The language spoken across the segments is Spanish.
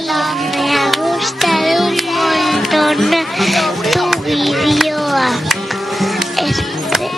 Me ha gustado un montón tu vídeo. Espe-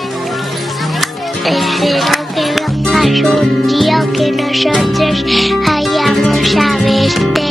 Espero que vengas un día que nosotros vayamos a verte.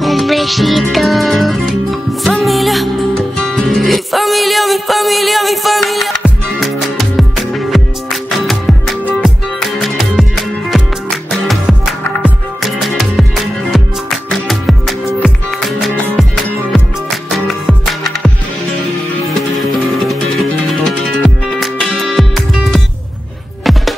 Un besito. Familia, mi familia, mi familia, mi familia.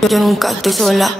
yo, nunca estoy sola.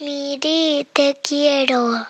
Miri, te quiero.